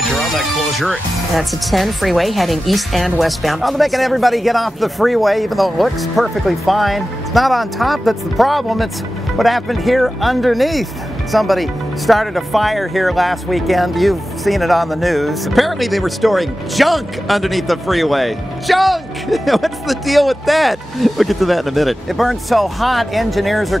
get you around that closure. That's a 10 freeway heading east and westbound. Well, they're making everybody get off the freeway, even though it looks perfectly fine. It's not on top that's the problem. It's what happened here underneath. Somebody started a fire here last weekend. You've seen it on the news. Apparently, they were storing junk underneath the freeway. Junk! What's the deal with that? We'll get to that in a minute. It burned so hot, engineers are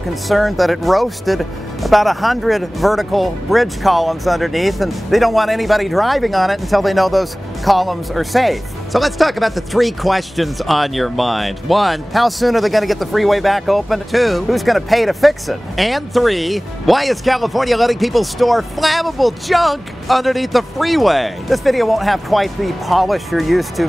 concerned that it roasted about 100 vertical bridge columns underneath, and they don't want anybody driving on it until they know those columns are safe. So let's talk about the three questions on your mind. One, how soon are they going to get the freeway back open? Two, who's going to pay to fix it? And three, why is California letting people store flammable junk underneath the freeway? This video won't have quite the polish you're used to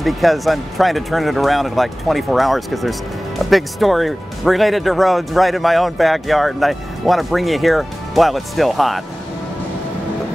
because I'm trying to turn it around in like 24 hours because there's a big story related to roads right in my own backyard, and I want to bring you here while it's still hot.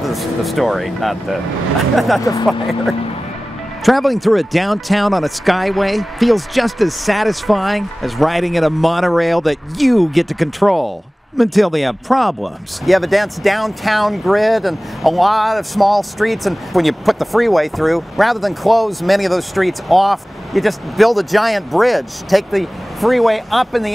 The, the story, not the, not the fire. Traveling through a downtown on a skyway feels just as satisfying as riding in a monorail that you get to control until they have problems. You have a dense downtown grid and a lot of small streets, and when you put the freeway through, rather than close many of those streets off, you just build a giant bridge, take the freeway up in the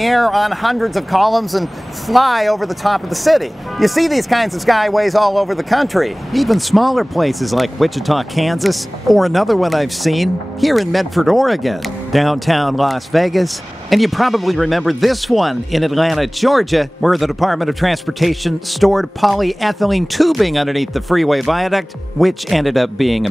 air on hundreds of columns and fly over the top of the city. You see these kinds of skyways all over the country. Even smaller places like Wichita, Kansas, or another one I've seen here in Medford, Oregon, downtown Las Vegas, and you probably remember this one in Atlanta, Georgia, where the Department of Transportation stored polyethylene tubing underneath the freeway viaduct, which ended up being a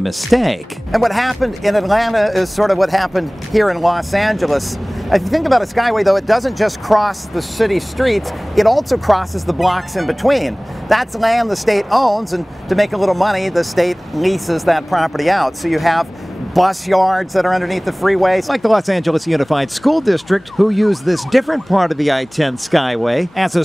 mistake. And what happened in Atlanta is sort of what happened here in Los Angeles. If you think about a skyway, though, it doesn't just cross the city streets, it also crosses the blocks in between. That's land the state owns, and to make a little money, the state leases that property out. So you have bus yards that are underneath the freeway. It's like the Los Angeles Unified School District, who use this different part of the I 10 Skyway as a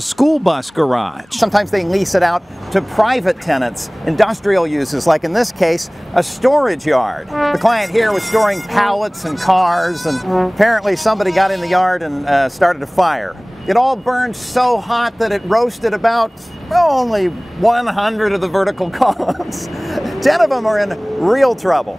school bus garage. Sometimes they lease it out to private tenants, industrial uses, like in this case, a storage yard. The client here was storing pallets and cars, and apparently somebody got in the yard and uh, started a fire. It all burned so hot that it roasted about well, only 100 of the vertical columns. 10 of them are in real trouble.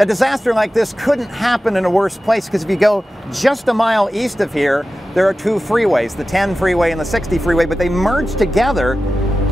A disaster like this couldn't happen in a worse place because if you go just a mile east of here, there are two freeways, the 10 freeway and the 60 freeway, but they merge together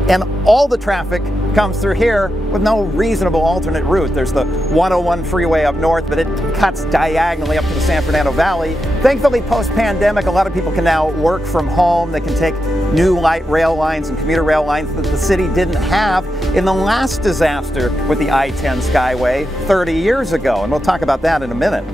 and all the traffic comes through here with no reasonable alternate route. There's the 101 freeway up north, but it cuts diagonally up to the San Fernando Valley. Thankfully, post-pandemic, a lot of people can now work from home. They can take new light rail lines and commuter rail lines that the city didn't have in the last disaster with the I-10 Skyway 30 years ago, and we'll talk about that in a minute.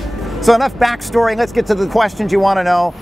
So enough backstory, let's get to the questions you want to know.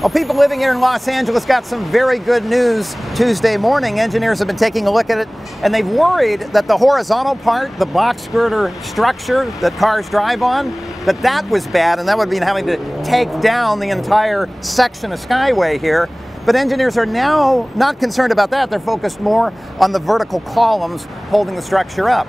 Well, people living here in Los Angeles got some very good news Tuesday morning. Engineers have been taking a look at it, and they've worried that the horizontal part, the box girder structure that cars drive on, that that was bad, and that would mean having to take down the entire section of Skyway here. But engineers are now not concerned about that. They're focused more on the vertical columns holding the structure up.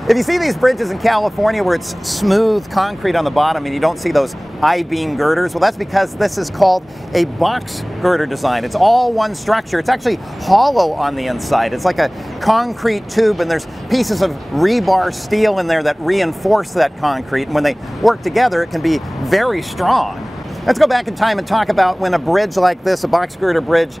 If you see these bridges in California where it's smooth concrete on the bottom and you don't see those I-beam girders, well that's because this is called a box girder design. It's all one structure. It's actually hollow on the inside. It's like a concrete tube and there's pieces of rebar steel in there that reinforce that concrete and when they work together it can be very strong. Let's go back in time and talk about when a bridge like this, a box girder bridge,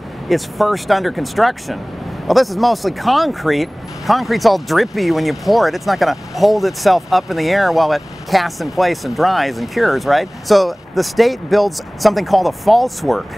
is first under construction. Well, this is mostly concrete, Concrete's all drippy when you pour it. It's not going to hold itself up in the air while it casts in place and dries and cures, right? So the state builds something called a false work.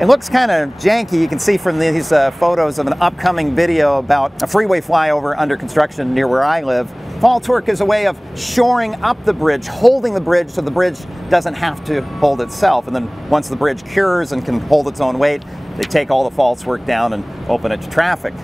It looks kind of janky. You can see from these uh, photos of an upcoming video about a freeway flyover under construction near where I live. False work is a way of shoring up the bridge, holding the bridge so the bridge doesn't have to hold itself. And then once the bridge cures and can hold its own weight, they take all the false work down and open it to traffic.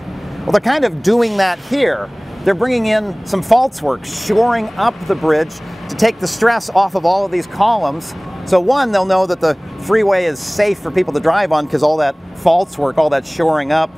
Well, they're kind of doing that here. They're bringing in some false work, shoring up the bridge to take the stress off of all of these columns. So one, they'll know that the freeway is safe for people to drive on because all that false work, all that shoring up,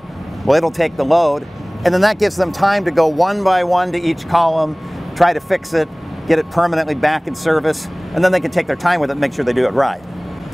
well, it'll take the load. And then that gives them time to go one by one to each column, try to fix it, get it permanently back in service, and then they can take their time with it and make sure they do it right.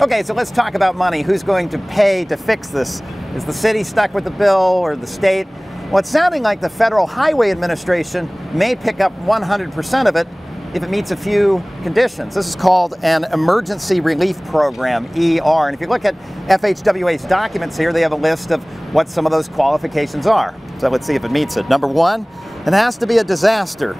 Okay, so let's talk about money. Who's going to pay to fix this? Is the city stuck with the bill or the state? It's sounding like the Federal Highway Administration may pick up 100% of it if it meets a few conditions. This is called an Emergency Relief Program, ER. And if you look at FHWA's documents here, they have a list of what some of those qualifications are. So let's see if it meets it. Number one, it has to be a disaster.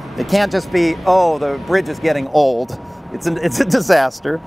It can't just be, oh, the bridge is getting old. It's, an, it's a disaster.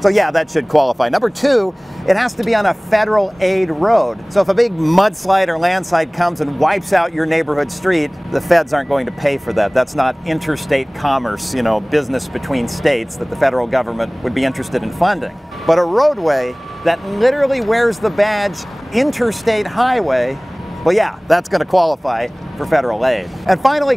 So yeah, that should qualify. Number two, it has to be on a federal aid road. So if a big mudslide or landslide comes and wipes out your neighborhood street, the feds aren't going to pay for that. That's not interstate commerce, you know, business between states that the federal government would be interested in funding. But a roadway that literally wears the badge interstate highway well, yeah, that's going to qualify for federal aid. And finally,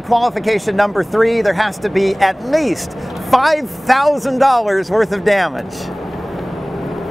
qualification number three, there has to be at least $5,000 worth of damage.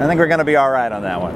I think we're going to be all right on that one.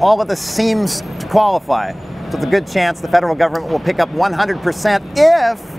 All of this seems to qualify. So there's a good chance the federal government will pick up 100% if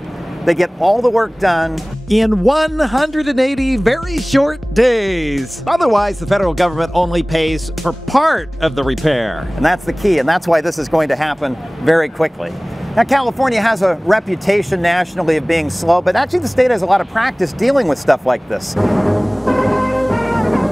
they get all the work done in 180 very short days. Otherwise, the federal government only pays for part of the repair. And that's the key, and that's why this is going to happen very quickly. Now, California has a reputation nationally of being slow, but actually the state has a lot of practice dealing with stuff like this.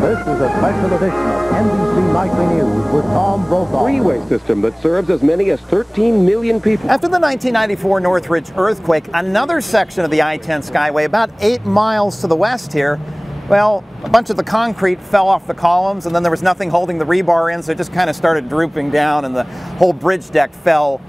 This is a special edition of NBC Nightly News with Tom Brokaw. Freeway system that serves as many as 13 million people. After the 1994 Northridge earthquake, another section of the I-10 Skyway, about eight miles to the west here, well, a bunch of the concrete fell off the columns and then there was nothing holding the rebar in, so it just kind of started drooping down and the whole bridge deck fell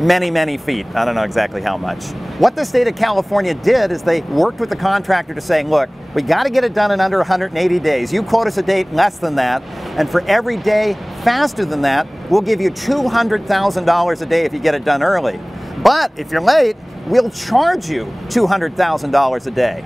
many, many feet. I don't know exactly how much. What the state of California did is they worked with the contractor to say, look, we got to get it done in under 180 days. You quote us a date less than that, and for every day faster than that, we'll give you $200,000 a day if you get it done early. But if you're late, we'll charge you $200,000 a day.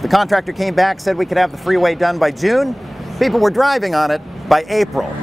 The contractor came back, said we could have the freeway done by June. People were driving on it by April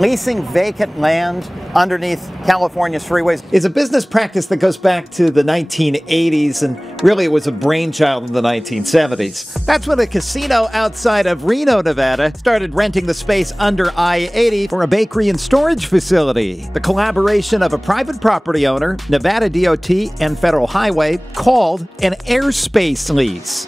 leasing vacant land underneath California's freeways is a business practice that goes back to the 1980s and really it was a brainchild in the 1970s. That's when a casino outside of Reno, Nevada started renting the space under I-80 for a bakery and storage facility. The collaboration of a private property owner, Nevada DOT, and Federal Highway called an airspace lease.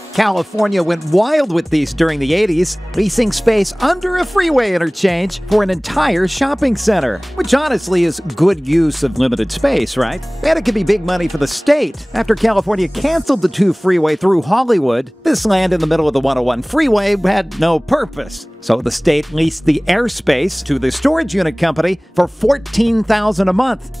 California went wild with these during the 80s, leasing space under a freeway interchange for an entire shopping center, which honestly is good use of limited space, right? And it could be big money for the state. After California canceled the 2 freeway through Hollywood, this land in the middle of the 101 freeway had no purpose. So the state leased the airspace to the storage unit company for $14,000 a month.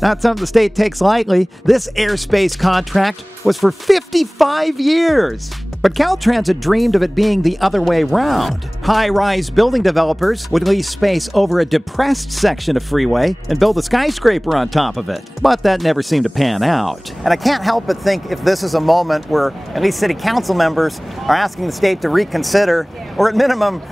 Not something the state takes lightly. This airspace contract was for 55 years. But Caltrans had dreamed of it being the other way round. High-rise building developers would lease space over a depressed section of freeway and build a skyscraper on top of it. But that never seemed to pan out. And I can't help but think if this is a moment where at least city council members are asking the state to reconsider, or at minimum,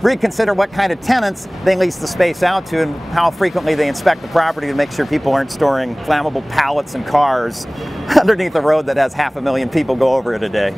reconsider what kind of tenants they lease the space out to and how frequently they inspect the property to make sure people aren't storing flammable pallets and cars underneath a road that has half a million people go over it a day.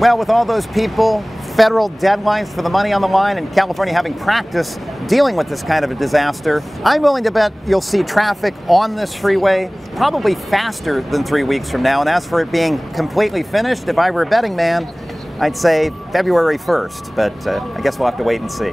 Well, with all those people, federal deadlines for the money on the line, and California having practice dealing with this kind of a disaster, I'm willing to bet you'll see traffic on this freeway probably faster than three weeks from now. And as for it being completely finished, if I were a betting man, I'd say February 1st, but uh, I guess we'll have to wait and see.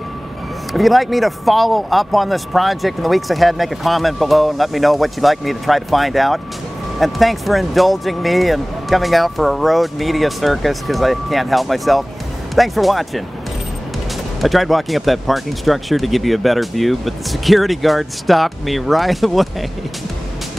If you'd like me to follow up on this project in the weeks ahead, make a comment below and let me know what you'd like me to try to find out. And thanks for indulging me and coming out for a road media circus because I can't help myself. Thanks for watching. I tried walking up that parking structure to give you a better view, but the security guard stopped me right away.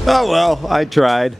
oh well, I tried.